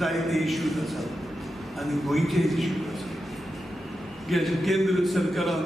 जायते इश्यूज आसात आनी गोंयचे इश्यूज आसात जे केंद्र सरकारान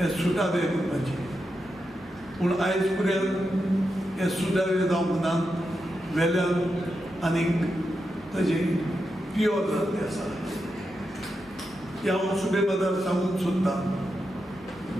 हे सुटावे करपाचे पूण आयज पर्यंत हे सुटावे जावंक ना वेल्यान आनीक ताजे प्युअर जाल्ले आसा की हांव सुबेदार सांगूंक सोदतां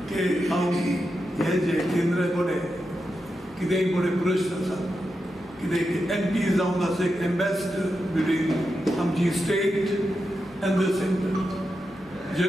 की हांव हे जे केंद्रा कडेन कितेंय कडेन प्रश्न आसा एम पी जावन आसा एक एम्बेसिडर बिटवीन आमची स्टेट एन्ड द सेंटर जे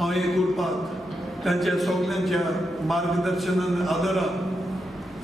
हांव हें करपाक तांच्या सगल्यांच्या मार्गदर्शनान आदारान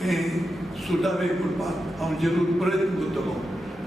हें सुटावे करपाक हांव ज़रूर प्रयत्न करतलो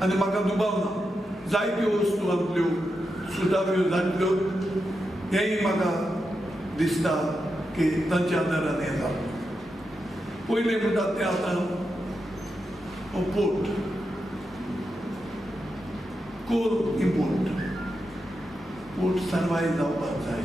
आनी दुबाव ना जायत्यो वस्तू आपल्यो सुटाव्यो जातल्यो हेंय म्हाका दिसता की तांच्या आदारान हें जालें पयलें म्हणटात तें आतां हो port coal import port survive जावपाक जाय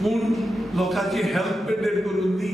पूण लोकांची हेल्थ पेडेड करून दी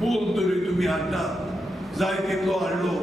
बोल तरी तुमी हाडटात जाय तितलो हाडलो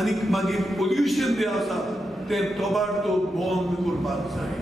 आनी मागीर पोल्युशन जें आसा तें तोबाड तो बंद करपाक जाय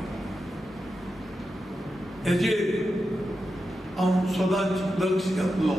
हेजेर हांव सदांच लक्ष घातलो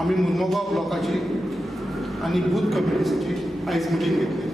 आमी मुर्मगांव ब्लॉकाची आनी बूथ कमिटीची आयज मिटींग घेतली.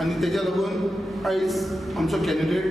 आनी तेज्या लागून आयज आमचो कॅन्डिडेट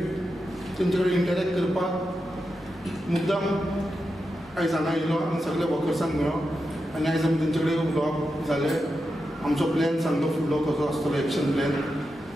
तेंचे कडेन इंटरॅक्ट करपाक मुद्दाम आयज हांगा येयलो आनी सगळ्या वर्कर्सांक मेळ्ळो आनी आयज आमी तेंचे कडेन उलोवप जाले आमचो प्लॅन सांगलो फुडलो कसो आसतलो एक्शन प्लॅन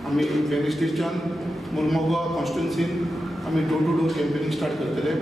आमी वेनिस्टेच्यान मुर्मगांव कॉन्स्टिट्युन्सीन आमी door to door campaigning start करतले.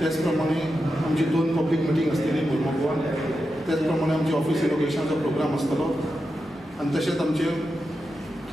त्याचप्रमाणे आमची दोन पब्लीक मिटींग असलेली मुर्मगांवान त्याचप्रमाणे आमचे ऑफिस इनोग्रेशनाचो प्रोग्राम आसतलो आनी तशेंच आमचे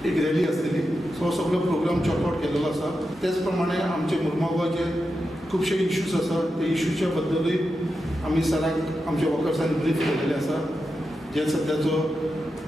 एक रॅली आसतली सो हो सगळो प्रोग्राम चॉकआउट केलेलो आसा त्याच प्रमाणे आमचे जे खुबशे इश्यूज आसा ते इश्यूच्या बद्दलूय आमी सराक आमच्या वर्कर्सान ब्रीफ केलेले आसा जे सद्याचो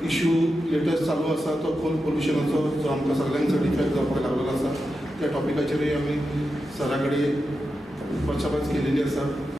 इश्यू लेटेस्ट चालू आसा तो कोल पोल्युशनाचो जो आमकां सगळ्यांचो डिफेक्ट जावपाक लागलेलो आसा त्या टॉपिकाचेरूय आमी सरा कडेन वचपाच केलेली आसा